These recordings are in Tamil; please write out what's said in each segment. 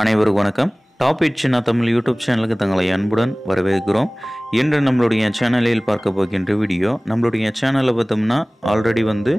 அனைவருக்கும் வணக்கம். டாப் எட் சின்ன தமிழ் யூடியூப் சேனலுக்கு தங்களை அன்புடன் வரவேற்கிறோம். இன்று நம்மளுடைய சேனலில் பார்க்க போகின்ற வீடியோ நம்மளுடைய சேனலில் பார்த்தோம்னா ஆல்ரெடி வந்து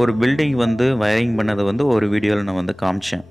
ஒரு பில்டிங் வந்து வயரிங் பண்ணதை வந்து ஒரு வீடியோவில் நான் வந்து காமிச்சேன்.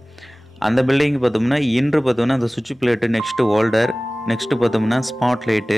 அந்த பில்டிங் பார்த்தோம்னா இன்று பார்த்தோம்னா அந்த சுவிட்ச் பிளேட்டு நெக்ஸ்ட்டு ஹோல்டர் நெக்ஸ்ட்டு பார்த்தோம்னா ஸ்பாட் லைட்டு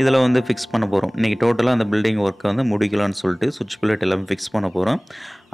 இதில் வந்து ஃபிக்ஸ் பண்ண போகிறோம். இன்றைக்கி டோட்டலாக அந்த பில்டிங் ஒர்க்கை வந்து முடிக்கலாம்னு சொல்லிட்டு சுவிட்ச் பிளேட் எல்லாமே ஃபிக்ஸ் பண்ண போகிறோம்.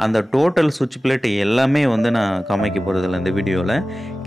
அந்த டோட்டல் சுவிட்ச் பிளேட் எல்லாமே வந்து நான் காமிக்க போகிறதில்ல இந்த வீடியோவில்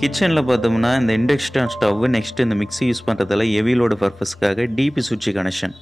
கிச்சனில் பார்த்தோம்னா இந்த இண்டக்ஷன் ஸ்டவ் நெக்ஸ்ட்டு இந்த மிக்ஸி யூஸ் பண்ணுறதில் எவிலோட பர்பஸ்க்காக டிபி சுவிட்ச் கனெக்ஷன்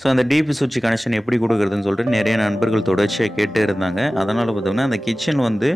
ஸோ அந்த டிபி சுவிட்ச் கனெக்ஷன் எப்படி கொடுக்குறதுன்னு சொல்லிட்டு நிறைய நண்பர்கள் தொடர்ச்சியாக கேட்டே இருந்தாங்க. அதனால் பார்த்தோம்னா அந்த கிச்சன் வந்து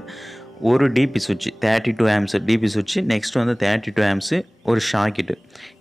ஒரு டிபி சுவிட்ச் தேர்ட்டி டூ ஆம்ஸு டிபி சுவிட்ச் நெக்ஸ்ட் வந்து தேர்ட்டி டூ ஆம்ஸு ஒரு ஷாக்கெட்டு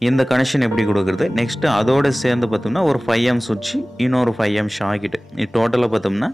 இந்த கனெக்ஷன் எப்படி கொடுக்குறது? நெக்ஸ்ட்டு அதோடு சேர்ந்து பார்த்தோம்னா ஒரு ஃபைவ் எம் சுவிட்ச் இன்னொரு ஃபைவ் எம் ஷாக்கெட்டு இது டோட்டலாக பார்த்தோம்னா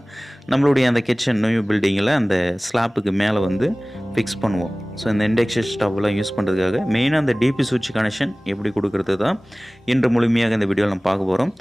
நம்மளுடைய அந்த கிச்சன் நியூ பில்டிங்கில் அந்த ஸ்லாப்புக்கு மேலே வந்து ஃபிக்ஸ் பண்ணுவோம். ஸோ இந்த இண்டக்ஷன் ஸ்டவ்லாம் யூஸ் பண்ணுறதுக்காக மெயினாக அந்த டிபி சுவிட்ச் கனெக்ஷன் எப்படி கொடுக்குறது தான் இன்று முழுமையாக இந்த வீடியோவில் நம்ம பார்க்க போகிறோம்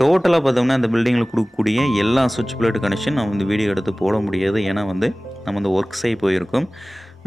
டோட்டலாக பார்த்தோம்னா இந்த பில்டிங்கில் கொடுக்கக்கூடிய எல்லா சுவிட்ச் பிளேட் கனெக்ஷன் நம்ம வந்து வீடியோ எடுத்து போட முடியாது. ஏன்னா வந்து நம்ம வந்து ஒர்க் செய்ய போயிருக்கோம்.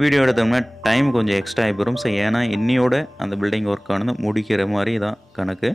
வீடியோ எடுத்தோம்னா டைம் கொஞ்சம் எக்ஸ்ட்ரா ஆகி போயிடும் ஸோ ஏன்னா இன்னையோட அந்த பில்டிங் ஒர்க் ஆனது முடிக்கிற மாதிரி தான் கணக்கு.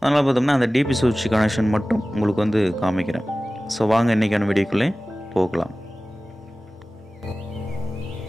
அதனால் பார்த்தோம்னா அந்த டிபி சுவிட்ச் கனெக்ஷன் மட்டும் உங்களுக்கு வந்து காமிக்கிறேன். ஸோ வாங்க இன்றைக்கான வீடியோக்குள்ளே போகலாம்.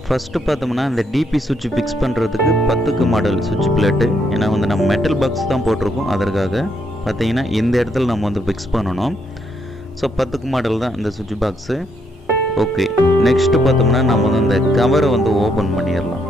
ஃபஸ்ட்டு பார்த்தோம்னா இந்த டிபி சுவிட்ச் ஃபிக்ஸ் பண்ணுறதுக்கு பத்துக்கு மாடல் சுவிட்ச் பிளேட்டு ஏன்னா வந்து நம்ம மெட்டல் பாக்ஸ் தான் போட்டிருக்கோம். அதற்காக பார்த்தீங்கன்னா இந்த இடத்துல நம்ம வந்து ஃபிக்ஸ் பண்ணணும். ஸோ பத்துக்கு மாடல் தான் இந்த சுவிட்ச் பாக்ஸு ஓகே நெக்ஸ்ட்டு பார்த்தோம்னா நம்ம வந்து இந்த கவரை வந்து ஓப்பன் பண்ணிடலாம்.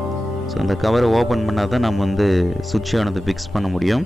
ஸோ அந்த கவரை ஓப்பன் பண்ணால் தான் நம்ம வந்து சுவிட்சானது ஃபிக்ஸ் பண்ண முடியும்.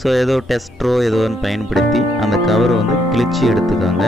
ஸோ ஏதோ டெஸ்ட்ரோ ஏதோ பயன்படுத்தி அந்த கவரை வந்து கிழிச்சு எடுத்துக்காங்க.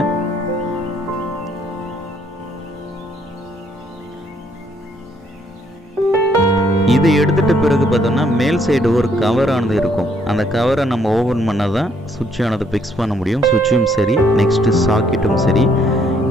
இது எடுத்துட்ட பிறகு பார்த்தோம்னா மேல் சைடு ஒரு கவர் ஆனது இருக்கும். அந்த கவரை நம்ம ஓப்பன் பண்ணால் தான் சுவிட்ச் ஆனது ஃபிக்ஸ் பண்ண முடியும். சுவிட்சும் சரி நெக்ஸ்ட்டு சாக்கெட்டும் சரி.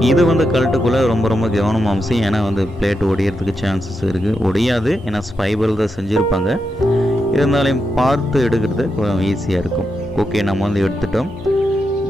இது வந்து கழட்டுக்குள்ளே ரொம்ப ரொம்ப கவனம் அம்சம். ஏன்னா வந்து பிளேட் ஒடியறதுக்கு சான்சஸ் இருக்குது ஒடியாது ஏன்னா ஸ்பைபரில் தான் செஞ்சுருப்பாங்க. இருந்தாலையும் பார்த்து எடுக்கிறது கொஞ்சம் ஈஸியாக இருக்கும். ஓகே நம்ம வந்து எடுத்துட்டோம்.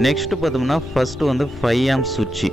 நெக்ஸ்ட்டு பார்த்தோம்னா ஃபஸ்ட்டு வந்து ஃபைவ் ஆம் சுவிட்சு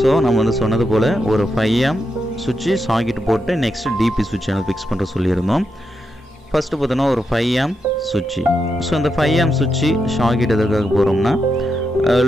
ஸோ நம்ம வந்து சொன்னது போல் ஒரு ஃபைவ் ஆம் சுவிட்சு சாக்கெட் போட்டு நெக்ஸ்ட் டிபி சுவிட்ச் எனக்கு ஃபிக்ஸ் பண்ணுற சொல்லியிருந்தோம். ஃபஸ்ட்டு பார்த்தோன்னா ஒரு ஃபைவ் ஆம் சுவிட்சு. ஸோ அந்த ஃபைவ் ஆம் சுவிட்சு ஷாக்கெட் எதற்காக போகிறோம்னா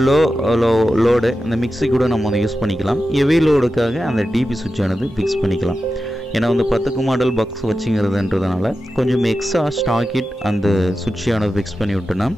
லோ லோ லோடு இந்த மிக்ஸி கூட நம்ம வந்து யூஸ் பண்ணிக்கலாம். ஹெவி லோடுக்காக அந்த டிபி சுவிட்சானது ஃபிக்ஸ் பண்ணிக்கலாம். ஏன்னா வந்து பத்துக்கு மாடல் பக்ஸ் வச்சுங்கிறதுன்றதுனால கொஞ்சம் எக்ஸ்ட்ரா ஸ்டாக்கிட் அந்த சுவிட்சானது ஃபிக்ஸ் பண்ணி விட்டோன்னா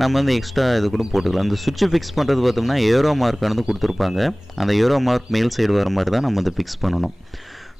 நம்ம வந்து எக்ஸ்ட்ரா இது கூட போட்டுக்கலாம். அந்த சுவிட்சை ஃபிக்ஸ் பண்ணுறது பார்த்தோம்னா ஏரோ மார்க்கானது கொடுத்துருப்பாங்க. அந்த ஏரோ மார்க் மேல் சைடு வர மாதிரி தான் நம்ம வந்து ஃபிக்ஸ் பண்ணணும்.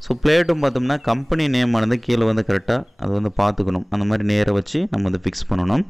ஸோ பிளேட்டும் பார்த்தோம்னா கம்பெனி நேம் ஆனது கீழே வந்து கரெக்டாக அதை வந்து பார்த்துக்கணும். அந்த மாதிரி நேராக வச்சு நம்ம வந்து ஃபிக்ஸ் பண்ணணும்.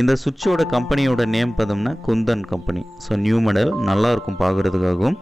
இந்த சுவிட்சோட கம்பெனியோட நேம் பார்த்தோம்னா Kundan company so new model நல்லாயிருக்கும் பார்க்குறதுக்காகவும்.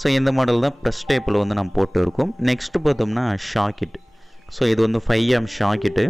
ஸோ இந்த மாடல் தான் ப்ரெஸ் டேப்பில் வந்து நம்ம போட்டு இருக்கோம் நெக்ஸ்ட்டு பார்த்தோம்னா ஷாக்கெட் ஸோ இது வந்து ஃபைவ் எம் ஷாக்கெட்டு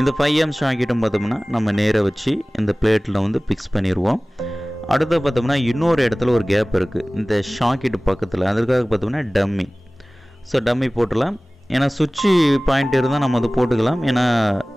இந்த ஃபைவ் எம் ஷாக்கெட்டும் பார்த்தோம்னா நம்ம நேராக வச்சு இந்த பிளேட்டில் வந்து ஃபிக்ஸ் பண்ணிடுவோம் அடுத்து பார்த்தோம்னா இன்னொரு இடத்துல ஒரு கேப் இருக்குது இந்த ஷாக்கெட்டு பக்கத்தில். அதற்காக பார்த்தோம்னா டம்மி ஸோ டம்மி போட்டுடலாம் ஏன்னா சுவிட்சு பாயிண்ட் இருந்தால் நம்ம அதை போட்டுக்கலாம். ஏன்னா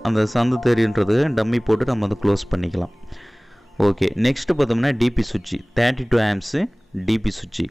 அந்த சந்து தெரியுன்றது டம்மி போட்டு நம்ம அதை க்ளோஸ் பண்ணிக்கலாம். ஓகே நெக்ஸ்ட்டு பார்த்தோம்னா டிபி சுவிட்சு தேர்ட்டி டூ ஆம்ஸு டிபி சுவிட்சு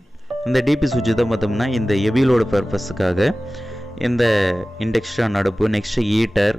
இந்த டிபி சுவிட்சு தான் பார்த்தோம்னா இந்த எவிலோட பர்பஸுக்காக இந்த இண்டக்ஷன் அடுப்பு நெக்ஸ்ட்டு ஹீட்டர்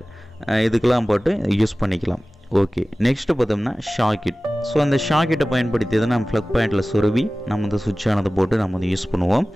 இதுக்கெல்லாம் போட்டு யூஸ் பண்ணிக்கலாம். ஓகே நெக்ஸ்ட்டு பார்த்தோம்னா ஷாக்கெட் ஸோ அந்த ஷாக்கெட்டை பயன்படுத்தி தான் நம்ம ஃப்ளக் பாயிண்டில் சுருவி நம்ம வந்து சுவிட்சானது போட்டு நம்ம வந்து யூஸ் பண்ணுவோம்.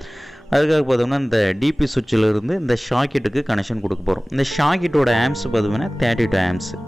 அதுக்காக பார்த்தோம்னா இந்த டிபி சுவிட்சிலிருந்து இந்த ஷாக்கெட்டுக்கு கனெக்ஷன் கொடுக்க போகிறோம் இந்த ஷாக்கெட்டோட ஆம்ஸ் பார்த்தோம்னா தேர்ட்டி டூ ஆம்ஸு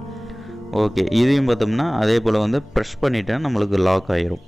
ஓகே இதையும் பார்த்தோம்னா அதே போல் வந்து ப்ரெஷ் பண்ணிட்டா நம்மளுக்கு லாக் ஆயிரும்.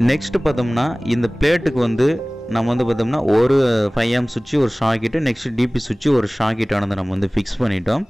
நெக்ஸ்ட்டு பார்த்தோம்னா இந்த பிளேட்டுக்கு வந்து நம்ம வந்து பார்த்தோம்னா ஒரு ஃபைவ் ஆம் சுவிட்சு ஒரு ஷாக்கெட்டு நெக்ஸ்ட் டிபி சுவிட்சு ஒரு ஷாக்கெட்டானது நம்ம வந்து ஃபிக்ஸ் பண்ணிட்டோம்.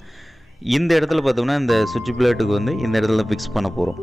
இந்த இடத்துல பார்த்தோம்னா இந்த சுவிட்ச் பிளேட்டுக்கு வந்து இந்த இடத்துல ஃபிக்ஸ் பண்ண போகிறோம்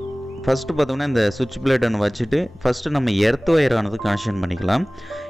ஃபஸ்ட்டு பார்த்தோம்னா இந்த சுவிட்ச் பிளேட்டை வச்சுட்டு ஃபஸ்ட்டு நம்ம எர்த் ஒயர் ஆனது கனெக்ஷன் பண்ணிக்கலாம்.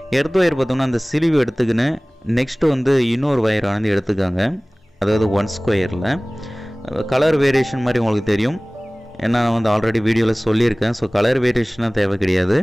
எர்த் ஒயர் பார்த்தோம்னா அந்த சிலிவு எடுத்துக்கின்னு நெக்ஸ்ட்டு வந்து இன்னொரு ஒயரானது எடுத்துக்காங்க. அதாவது ஒன் ஸ்கொயரில் கலர் வேரியேஷன் மாதிரி உங்களுக்கு தெரியும். ஏன்னா நான் வந்து ஆல்ரெடி வீடியோவில் சொல்லியிருக்கேன். ஸோ கலர் வேரியேஷனாக தேவை கிடையாது.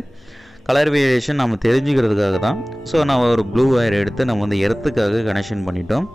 கலர் வேரியேஷன் நம்ம தெரிஞ்சுக்கிறதுக்காக தான். ஸோ நான் ஒரு ப்ளூ ஒயர் எடுத்து நம்ம வந்து எர்த்துக்காக கனெக்ஷன் பண்ணிட்டோம்.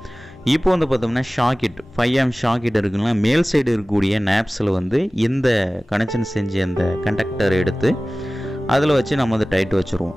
இப்போ வந்து பார்த்தோம்னா ஷாக்கெட் ஃபைவ் எம் ஷாக்கெட் இருக்குன்னா மேல் சைடு இருக்கக்கூடிய நேப்ஸில் வந்து இந்த கனெக்ஷன் செஞ்ச அந்த கண்டக்டர் எடுத்து அதில் வச்சு நம்ம வந்து டைட் வச்சுருவோம்.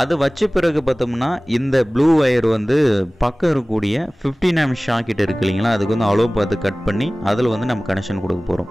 அது வச்ச பிறகு பார்த்தோம்னா இந்த ப்ளூ ஒயர் வந்து பக்கம் இருக்கக்கூடிய ஃபிஃப்டின் ஆம் ஷாக்கெட் இருக்கு இல்லைங்களா? அதுக்கு வந்து அளவு பார்த்து கட் பண்ணி அதில் வந்து நம்ம கனெக்ஷன் கொடுக்க போகிறோம்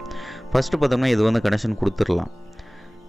ஃபஸ்ட்டு பார்த்தோம்னா இது வந்து கனெக்ஷன் கொடுத்துடலாம்.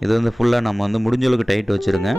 இது வந்து ஃபுல்லாக நம்ம வந்து முடிஞ்ச அளவுக்கு டைட் வச்சுருங்க.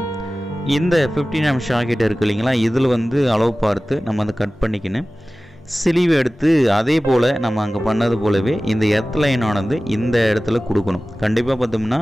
இந்த ஃபிஃப்டின் ஆம் ஷாக்கெட் இருக்கு இல்லைங்களா? இதில் வந்து அளவு பார்த்து நம்ம வந்து கட் பண்ணிக்கின்னு சிலிவு எடுத்து அதே போல் நம்ம அங்கே பண்ணது போலவே இந்த எர்த் லைனானது ஆனது இந்த இடத்துல கொடுக்கணும். கண்டிப்பாக பார்த்தோம்னா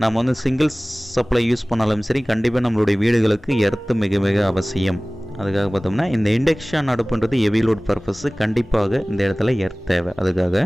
நம்ம வந்து சிங்கிள் சப்ளை யூஸ் பண்ணாலும் சரி கண்டிப்பாக நம்மளுடைய வீடுகளுக்கு எர்த்து மிக மிக அவசியம். அதுக்காக பார்த்தோம்னா இந்த இண்டக்ஷன் அடுப்புன்றது ஹெவி லோட் பர்பஸ் கண்டிப்பாக இந்த இடத்துல எர்த் தேவை. அதுக்காக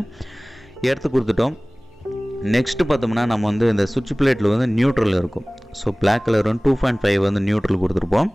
எர்த்து கொடுத்துட்டோம். நெக்ஸ்ட் பார்த்தோம்னா நம்ம வந்து இந்த சுவிட்ச் பிளேட்டில் வந்து நியூட்ரல் இருக்கும். ஸோ பிளாக் கலர் வந்து டூ பாயிண்ட் ஃபைவ் வந்து நியூட்ரல் கொடுத்துருப்போம்.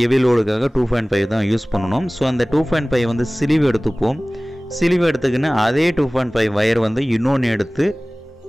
ஹெவி லோடுக்காக டூ பாயிண்ட் ஃபைவ் தான் யூஸ் பண்ணணும். ஸோ அந்த டூ பாயிண்ட் ஃபைவ் வந்து சிலிவு எடுத்துப்போம். சிலிவு எடுத்துக்கின்னு அதே டூ பாயிண்ட் ஃபைவ் வயர் வந்து இன்னொன்று எடுத்து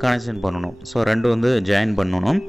கனெக்ஷன் பண்ணணும். ஸோ ரெண்டு வந்து ஜாயின் பண்ணணும்.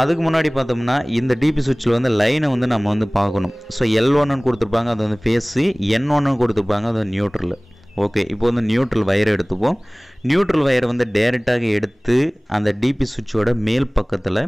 அதுக்கு முன்னாடி பார்த்தோம்னா இந்த டிபி சுவிட்சில் வந்து லைனை வந்து நம்ம வந்து பார்க்கணும். ஸோ எல் ஒன்னு கொடுத்துருப்பாங்க அது வந்து ஃபேஸு என் ஒன்னு கொடுத்துருப்பாங்க அது நியூட்ரல் ஓகே இப்போ வந்து நியூட்ரல் வயரை எடுத்துப்போம். நியூட்ரல் வயரை வந்து டைரெக்டாக எடுத்து அந்த டிபி சுவிட்சோட மேல் பக்கத்தில்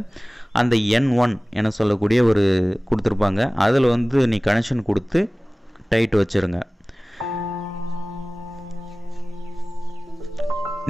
அந்த என் ஒன் என சொல்லக்கூடிய ஒரு கொடுத்துருப்பாங்க. அதில் வந்து நீ கனெக்ஷன் கொடுத்து டைட் வச்சுருங்க.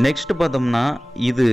நெக்ஸ்ட் பார்த்தோம்னா இது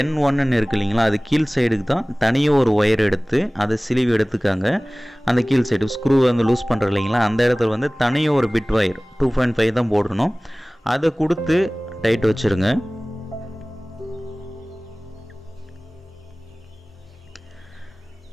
என் ஒன்னு இருக்கு இல்லைங்களா? அது கீழ் சைடுக்கு தான் தனியாக ஒரு ஒயர் எடுத்து அதை சிலிவி எடுத்துக்காங்க. அந்த கீழ் சைடு ஸ்க்ரூ வந்து லூஸ் பண்ணுறது இல்லைங்களா? அந்த இடத்துல வந்து தனியாக ஒரு bit wire two point five தான் போடணும். அதை கொடுத்து டைட் வச்சுருங்க.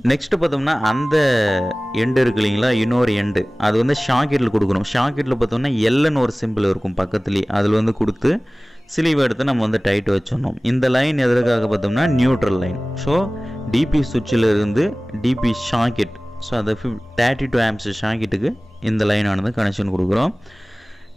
நெக்ஸ்ட்டு பார்த்தோம்னா அந்த எண்டு இருக்கு இல்லைங்களா? இன்னொரு எண்டு அது வந்து ஷாக்கெட்டில் கொடுக்கணும். ஷாக்கெட்டில் பார்த்தோம்னா எல்லன்னு ஒரு சிம்பிள் இருக்கும் பக்கத்துலேயே. அதில் வந்து கொடுத்து சிலிவை எடுத்து நம்ம வந்து டைட் வச்சிடணும். இந்த லைன் எதற்காக பார்த்தோம்னா நியூட்ரல் லைன் ஸோ டிபி சுவிட்சில் இருந்து டிபி ஷாக்கெட் ஸோ அந்த ஃபிஃப் தேர்ட்டி டூ ஆம்ஸ் ஷாக்கெட்டுக்கு இந்த லைனானது கனெக்ஷன் கொடுக்குறோம்.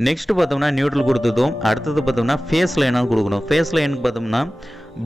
நெக்ஸ்ட் பார்த்தோம்னா நியூட்ரல் கொடுத்ததும் அடுத்தது பார்த்தோம்னா ஃபேஸ் லைனாக கொடுக்கணும். ஃபேஸ் லைனுக்கு பார்த்தோம்னா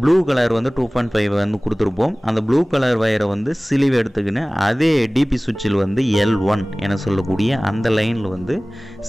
ப்ளூ கலர் வந்து டூ பாயிண்ட் ஃபைவ் வந்து கொடுத்துருப்போம். அந்த ப்ளூ கலர் வயரை வந்து சிலிவு எடுத்துக்கின்னு அதே டிபி சுவிட்சில் வந்து எல் ஒன் என சொல்லக்கூடிய அந்த லைனில் வந்து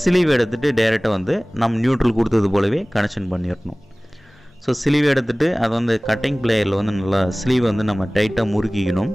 சிலிவு எடுத்துகிட்டு டேரெக்டாக வந்து நம்ம நியூட்ரல் கொடுத்தது போலவே கனெக்ஷன் பண்ணிடணும் ஸோ ஸ்லீவ் எடுத்துகிட்டு அதை வந்து கட்டிங் பிளேயரில் வந்து நல்லா ஸ்லீவ் வந்து நம்ம டைட்டாக முறுக்கிக்கணும்.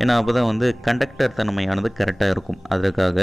ஏன்னா அப்போ தான் வந்து கண்டக்டர் தன்மையானது கரெக்டாக இருக்கும். அதற்காக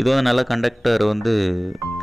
இது வந்து நல்லா கண்டக்டர் வந்து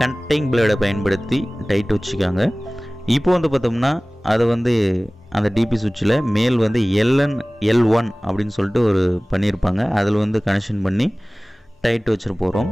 கட்டிங் பிளேடை பயன்படுத்தி டைட் வச்சுக்காங்க. இப்போ வந்து பார்த்தோம்னா அது வந்து அந்த டிபி சுவிட்சில் மேல் வந்து எல்என் எல் ஒன் அப்படின்னு சொல்லிட்டு ஒரு பண்ணியிருப்பாங்க. அதில் வந்து கனெக்ஷன் பண்ணி டைட் வச்சுட்டு போகிறோம்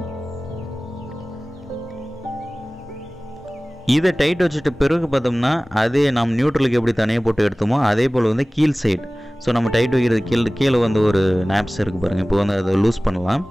இதை டைட் வச்சுட்ட பிறகு பார்த்தோம்னா அதே நம்ம நியூட்ரலுக்கு எப்படி தனியாக போட்டு எடுத்தோமோ அதே போல் வந்து கீழ் சைடு ஸோ நம்ம டைட் வைக்கிறது கீழே கீழே வந்து ஒரு நாப்ஸ் இருக்குது பாருங்கள் இப்போ வந்து அதை லூஸ் பண்ணலாம்.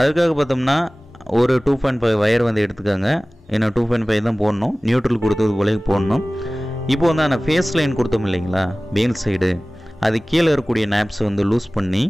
அதுக்காக பார்த்தோம்னா ஒரு டூ பாயிண்ட் ஃபைவ் ஒயர் வந்து எடுத்துக்கோங்க. ஏன்னா டூ பாயிண்ட் ஃபைவ் தான் போடணும். நியூட்ரல் கொடுத்தது போல போடணும். இப்போ வந்து அந்த ஃபேஸ் லைன் கொடுத்தோம் இல்லைங்களா? மேல் சைடு அது கீழே இருக்கக்கூடிய நேப்ஸ் வந்து லூஸ் பண்ணி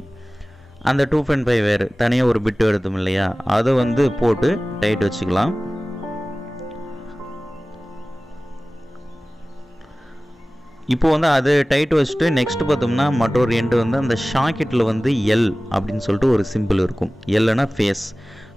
அந்த டூ பாயிண்ட் ஃபைவ் வயர் தனியாக ஒரு பிட்டு எடுத்தோம் இல்லையா? அதை வந்து போட்டு டைட் வச்சுக்கலாம். இப்போ வந்து அது டைட் வச்சுட்டு நெக்ஸ்ட் பார்த்தோம்னா மற்றொரு எண்டு வந்து அந்த ஷாக்கெட்டில் வந்து எல் அப்படின்னு சொல்லிட்டு ஒரு சிம்பிள் இருக்கும். எல்னா ஃபேஸ்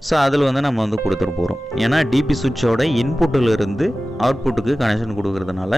ஸோ அதில் வந்து நம்ம வந்து கொடுத்துட்டு போகிறோம் ஏன்னா டிபி சுவிட்சோட இன்புட்டில் இருந்து அவுட்புட்டுக்கு கனெக்ஷன் கொடுக்கறதுனால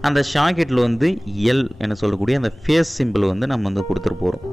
அந்த ஷாக்கெட்டில் வந்து எல் என சொல்லக்கூடிய அந்த ஃபேஸ் சிம்பிள் வந்து நம்ம வந்து கொடுத்துட்டு போகிறோம்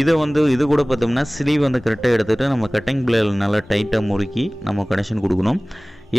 இதை வந்து இது கூட பார்த்தோம்னா ஸ்லீவ் வந்து கரெக்டாக எடுத்துகிட்டு நம்ம கட்டிங் பிளேயில் நல்லா டைட்டாக முறுக்கி நம்ம கனெக்ஷன் கொடுக்கணும்.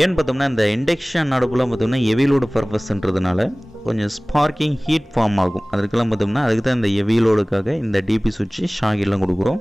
ஏன்னு பார்த்தோம்னா இந்த இண்டக்ஷன் அடுப்புலாம் பார்த்தோம்னா எவிலோடு பர்பஸ்ன்றதுனால கொஞ்சம் ஸ்பார்க்கிங் ஹீட் ஃபார்ம் ஆகும். அதுக்கெல்லாம் பார்த்தோம்னா அதுக்கு தான் இந்த எவிலோடுக்காக இந்த டிபி சுவிட்சு ஷாகிலாம் கொடுக்குறோம்.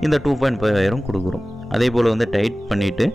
இந்த டூ பாயிண்ட் ஃபைவ் ஆயிரம் கொடுக்குறோம். அதே போல் வந்து டைட் பண்ணிவிட்டு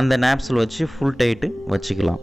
அந்த நேப்ஸில் வச்சு ஃபுல் டைட்டு வச்சுக்கலாம்.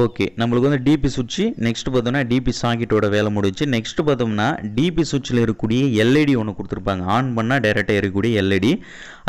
ஓகே நம்மளுக்கு வந்து டிபி சுவிட்சு நெக்ஸ்ட் பார்த்தோம்னா டிபி சாக்கெட்டோட வேலை முடிச்சு நெக்ஸ்ட் பார்த்தோம்னா டிபி சுவிட்சில் இருக்கக்கூடிய எல்இடி ஒன்று கொடுத்துருப்பாங்க. ஆன் பண்ணால் டைரெக்டாக இருக்கக்கூடிய எல்இடி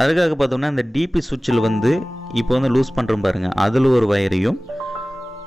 அதுக்காக பார்த்தோம்னா இந்த டிபி சுவிட்சில் வந்து இப்போ வந்து லூஸ் பண்ணுறோம் பாருங்கள் அதில் ஒரு வயரையும்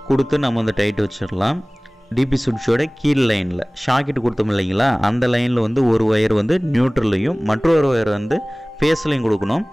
கொடுத்து நம்ம வந்து டைட் வச்சிடலாம். டிபி சுவிட்சோட கீழ் லைனில் ஷாக்கெட் கொடுத்தோம் இல்லைங்களா? அந்த லைனில் வந்து ஒரு ஒயர் வந்து நியூட்ரல்லையும் மற்றொரு ஒயர் வந்து ஃபேஸ்லையும் கொடுக்கணும்.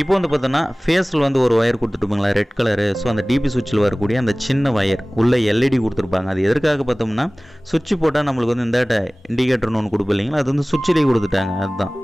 இப்போ வந்து பார்த்தோன்னா ஃபேஸில் வந்து ஒரு ஒயர் கொடுத்துருப்பாங்களா ரெட் கலரு ஸோ அந்த டிபி சுவிட்சில் வரக்கூடிய அந்த சின்ன ஒயர் உள்ளே எல்இடி கொடுத்துருப்பாங்க. அது எதற்காக பார்த்தோம்னா சுவிட்ச் போட்டால் நம்மளுக்கு வந்து இந்த இண்டிகேட்டர்னு ஒன்று கொடுப்போம் இல்லைங்களா? அது வந்து சுவிட்சிலே கொடுத்துட்டாங்க. அதுதான்.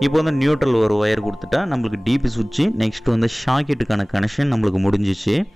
இப்போ வந்து நியூட்ரல் ஒரு ஒயர் கொடுத்துட்டா நம்மளுக்கு டிபி சுவிட்சு நெக்ஸ்ட் வந்து ஷாக்கெட்டுக்கான கனெக்ஷன் நம்மளுக்கு முடிஞ்சிச்சு.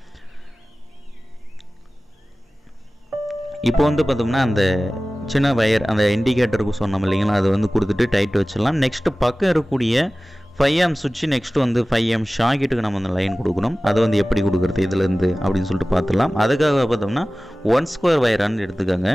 இப்போ வந்து பார்த்தோம்னா அந்த சின்ன வயர் அந்த இண்டிகேட்டருக்கு சொன்னோம் இல்லைங்களா? அது வந்து கொடுத்துட்டு டைட் வச்சிடலாம். நெக்ஸ்ட் பக்கம் இருக்கக்கூடிய ஃபைவ் எம் சுவிட்ச் நெக்ஸ்ட் வந்து ஃபைவ் எம் ஷாக்கெட்டுக்கு நம்ம அந்த லைன் கொடுக்கணும். அதை வந்து எப்படி கொடுக்குறது இதுலேருந்து அப்படின்னு சொல்லிட்டு பார்த்துடலாம். அதுக்காக பார்த்தோம்னா ஒன் ஸ்கொயர் வயரான்னு எடுத்துக்கோங்க.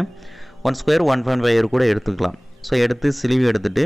One square one point wire கூட எடுத்துக்கலாம். ஸோ எடுத்து சிலிவி எடுத்துட்டு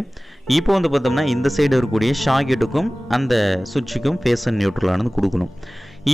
இப்போ வந்து பார்த்தோம்னா இந்த சைடு இருக்கக்கூடிய ஷாக்கெட்டுக்கும் அந்த சுவிட்சுக்கும் ஃபேஸ் அண்ட் நியூட்ரலானது கொடுக்கணும்.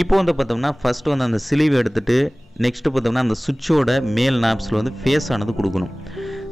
இப்போ வந்து பார்த்தோம்னா ஃபஸ்ட்டு வந்து அந்த சிலிவி எடுத்துகிட்டு நெக்ஸ்ட்டு பார்த்தோம்னா அந்த சுவிட்சோட மேல் நாப்ஸில் வந்து ஃபேஸ் ஆனது கொடுக்கணும்.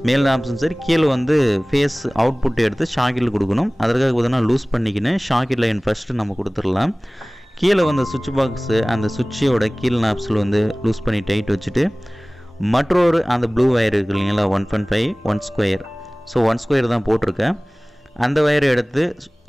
மேல் ஆப்ஷன் சரி கீழே வந்து ஃபேஸ் அவுட்புட் எடுத்து ஷாக்கெட்டில் கொடுக்கணும். அதற்காக பார்த்தீங்கன்னா லூஸ் பண்ணிக்கின்னு ஷாக்கெட் லைன் ஃபஸ்ட்டு நம்ம கொடுத்துடலாம். கீழே வந்து சுவிட்ச் பாக்ஸு அந்த சுவிட்சோட கீழ் நாப்ஸில் வந்து லூஸ் பண்ணி டைட் வச்சுட்டு மற்றொரு அந்த ப்ளூ வயர் இருக்கு இல்லைங்களா one point five one square so one square தான் போட்டிருக்கேன். அந்த வயரை எடுத்து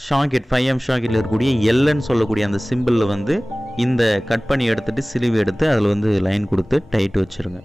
ஷாக்கெட் ஃபைவ் எம் ஷாக்கெட்டில் இருக்கக்கூடிய எல்லுன்னு சொல்லக்கூடிய அந்த சிம்பிளில் வந்து இந்த கட் பண்ணி எடுத்துகிட்டு சிலிவு எடுத்து அதில் வந்து லைன் கொடுத்து டைட் வச்சுருங்க.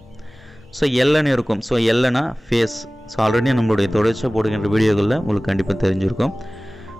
ஸோ எல்லன்னு இருக்கும். ஸோ எல்லனா ஃபேஸ் ஸோ ஆல்ரெடி நம்மளுடைய தொடர்ச்சியாக போடுகின்ற வீடியோகளில் உங்களுக்கு கண்டிப்பாக தெரிஞ்சிருக்கும்.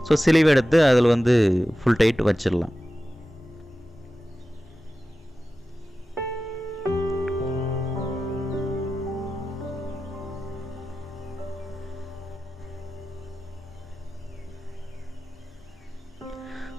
ஸோ சிலிவு எடுத்து அதில் வந்து ஃபுல் டைட் வச்சிடலாம்.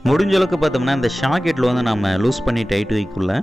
முடிஞ்சளவுக்கு பார்த்தோம்னா இந்த ஷாக்கெட்டில் வந்து நம்ம லூஸ் பண்ணி டைட் வைக்குள்ள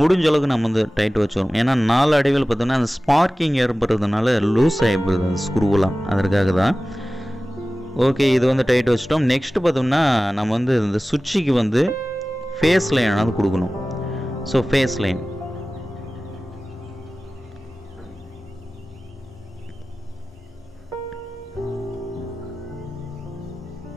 முடிஞ்ச அளவுக்கு நம்ம வந்து டைட் வச்சுருவோம் ஏன்னா நாலு அடைவில் பார்த்தோம்னா அந்த ஸ்பார்க்கிங் ஏற்படுறதுனால லூஸ் ஆகிடுது அந்த ஸ்க்ரூவெலாம் அதற்காக தான் ஓகே இது வந்து டைட் வச்சுட்டோம். நெக்ஸ்ட்டு பார்த்தோம்னா நம்ம வந்து இந்த சுவிட்சுக்கு வந்து ஃபேஸ் லைனாவது கொடுக்கணும். So phase line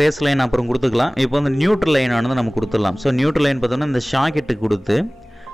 phase line அப்புறம் கொடுத்துக்கலாம். இப்போ வந்து நியூட்ரல் லைனானது நம்ம கொடுத்துடலாம். ஸோ நியூட்ரல் லைன் பார்த்தோம்னா இந்த ஷாக்கெட்டுக்கு கொடுத்து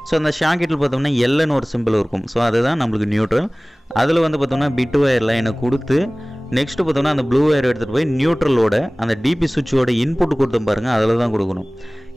ஸோ அந்த ஷாக்கெட்டில் பார்த்தோம்னா எல்லன்னு ஒரு சிம்பிள் இருக்கும். ஸோ அதுதான் நம்மளுக்கு நியூட்ரல் அதில் வந்து பார்த்தோம்னா பிட் ஒயர் லைனை கொடுத்து நெக்ஸ்ட்டு பார்த்தோம்னா அந்த ப்ளூ ஒயர் எடுத்துகிட்டு போய் நியூட்ரலோட அந்த டிபி சுவிட்சோட இன்புட் கொடுத்தோம் பாருங்கள் அதில் தான் கொடுக்கணும்.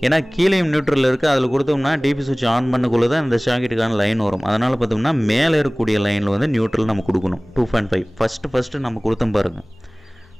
ஏன்னா கீழேயும் நியூட்ரல் இருக்குது அதில் கொடுத்தோம்னா டிபி சுவிட்ச் ஆன் பண்ணக்குள்ளே தான் இந்த ஷாக்கெட்டுக்கான லைன் வரும். அதனால் பார்த்தோம்னா மேலே இருக்கக்கூடிய லைனில் வந்து நியூட்ரல் நம்ம கொடுக்கணும். Two point five first first நம்ம கொடுத்தோம் பாருங்கள்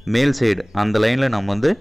மேல் சைடு அந்த லைனில் நம்ம வந்து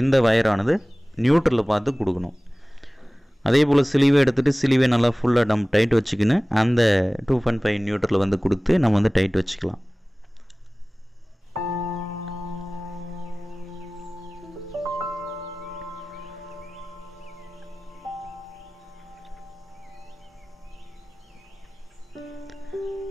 இந்த வயரானது நியூட்ரலில் பார்த்து கொடுக்கணும். அதே போல் சிலிவை எடுத்துகிட்டு சிலிவை நல்லா ஃபுல்லாக நம்ம டைட் வச்சுக்கின்னு அந்த டூ பாயிண்ட் ஃபைவ் நியூட்ரலில் வந்து கொடுத்து நம்ம வந்து டைட் வச்சுக்கலாம்.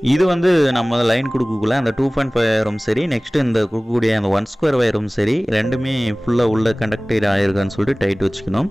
இது வந்து நம்ம லைன் கொடுக்கக்குள்ள அந்த டூ பாயிண்ட் ஃபைவ் வயரும் சரி நெக்ஸ்ட் இந்த கொடுக்கக்கூடிய அந்த ஒன் ஸ்கொயர் வயரும் சரி ரெண்டுமே ஃபுல்லாக உள்ள கண்டக்டர் ஆகிருக்கான்னு சொல்லிட்டு டைட் வச்சுக்கணும்.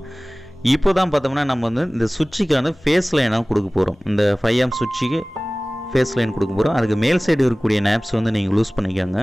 இப்போ தான் பார்த்தோம்னா நம்ம வந்து இந்த சுவிட்சுக்கு வந்து ஃபேஸ் லைனாக கொடுக்க போகிறோம் இந்த ஃபைவ் எம் சுவிட்சுக்கு ஃபேஸ் லைன் கொடுக்க போகிறோம் அதுக்கு மேல் சைடு இருக்கக்கூடிய நேப்ஸ் வந்து நீங்கள் லூஸ் பண்ணிக்கோங்க.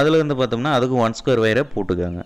அதில் வந்து பார்த்தோம்னா அதுக்கு ஒன் ஸ்கொயர் வயரை போட்டுக்கோங்க.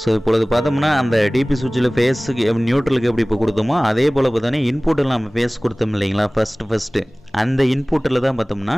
ஸோ இப்பொழுது பார்த்தோம்னா அந்த டிபி சுவிட்சில் ஃபேஸுக்கு நியூட்ரலுக்கு எப்படி இப்போ கொடுத்தோமோ அதே போல் பார்த்தோன்னா இன்புட்டில் நம்ம ஃபேஸ் கொடுத்தோம் இல்லைங்களா? ஃபஸ்ட்டு ஃபஸ்ட்டு அந்த இன்புட்டில் தான் பார்த்தோம்னா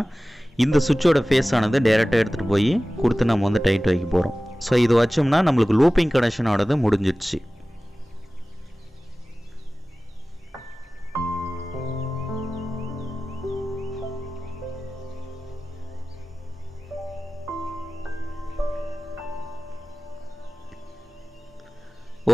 இந்த சுவிட்சோட ஃபேஸ் ஆனது டேரெக்டாக எடுத்துகிட்டு போய் கொடுத்து நம்ம வந்து டைட் வைக்க போகிறோம் ஸோ இது வச்சோம்னா நம்மளுக்கு லூப்பிங் கனெக்ஷனோடது முடிஞ்சிடுச்சு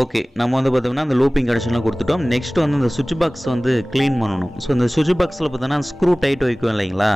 ஓகே நம்ம வந்து பார்த்தோம்னா அந்த லூப்பிங் கனெக்ஷன்லாம் கொடுத்துட்டோம். நெக்ஸ்ட் வந்து இந்த சுவிட்ச் பாக்ஸ் வந்து க்ளீன் பண்ணணும். ஸோ இந்த சுவிட்ச் பாக்ஸில் பார்த்தோன்னா ஸ்க்ரூ டைட் வைக்கும் இல்லைங்களா?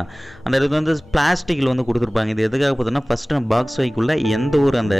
அந்த இடத்துல வந்து பிளாஸ்டிக்கில் வந்து கொடுத்துருப்பாங்க. இது எதுக்காக பார்த்தோன்னா ஃபஸ்ட்டு நம்ம பாக்ஸ் வைக்குள்ள எந்த ஒரு அந்த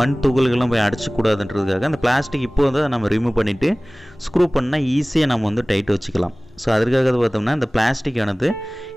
மண் துகள்களும் போய் அடிச்சக்கூடாதுன்றதுக்காக அந்த பிளாஸ்டிக் இப்போ வந்து நம்ம ரிமூவ் பண்ணிவிட்டு ஸ்க்ரூ பண்ணால் ஈஸியாக நம்ம வந்து டைட் வச்சுக்கலாம். ஸோ அதற்காக பார்த்தோம்னா இந்த பிளாஸ்டிக்கானது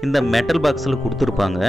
இந்த மெட்டல் பாக்ஸில் கொடுத்துருப்பாங்க.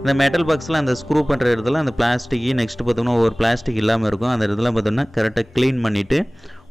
இந்த மெட்டல் பாக்ஸில் அந்த ஸ்க்ரூ பண்ணுற இடத்துல அந்த பிளாஸ்டிக் நெக்ஸ்ட் பார்த்தோம்னா ஒரு பிளாஸ்டிக் இல்லாமல் இருக்கும். அந்த இடத்துல பார்த்தோம்னா கரெக்டாக க்ளீன் பண்ணிவிட்டு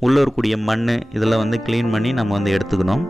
உள்ளே இருக்கக்கூடிய மண் இதெல்லாம் வந்து க்ளீன் பண்ணி நம்ம வந்து எடுத்துக்கணும்.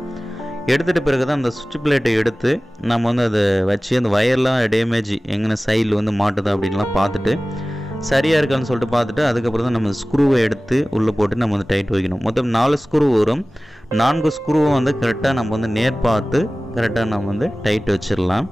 எடுத்துகிட்ட பிறகு தான் அந்த சுவிட்ச் பிளேட்டை எடுத்து நம்ம வந்து அதை வச்சு அந்த ஒயர்லாம் டேமேஜ் எங்கே சைடில் வந்து மாட்டுதா அப்படின்லாம் பார்த்துட்டு சரியாக இருக்கான்னு சொல்லிட்டு பார்த்துட்டு அதுக்கப்புறம் தான் நம்ம ஸ்க்ரூவை எடுத்து உள்ளே போட்டு நம்ம வந்து டைட் வைக்கணும். மொத்தம் நாலு ஸ்க்ரூ வரும். நான்கு ஸ்க்ரூவை வந்து கரெக்டாக நம்ம வந்து நேர் பார்த்து கரெக்டாக நம்ம வந்து டைட் வச்சிடலாம்.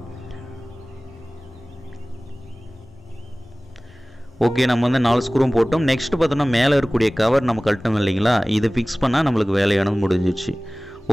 ஓகே நம்ம வந்து நாலு ஸ்க்ரூவும் போட்டோம். நெக்ஸ்ட் பார்த்தோம்னா மேலே இருக்கக்கூடிய கவர் நம்ம கழட்டும் இல்லைங்களா? இது ஃபிக்ஸ் பண்ணால் நம்மளுக்கு வேலையானது முடிஞ்சிச்சு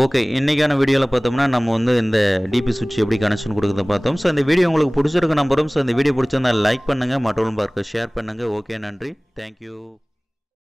ஓகே இன்றைக்கான வீடியோவில் பார்த்தோம்னா நம்ம வந்து இந்த டிபி சுவிட்ச் எப்படி கனெக்ஷன் கொடுக்குறத பார்த்தோம். ஸோ இந்த வீடியோ உங்களுக்கு பிடிச்சிருக்க நம்பரும் ஸோ இந்த வீடியோ பிடிச்சிருந்தா லைக் பண்ணுங்கள் மற்றவங்களும் பார்க்க ஷேர் பண்ணுங்கள் ஓகே நன்றி. தேங்க்யூ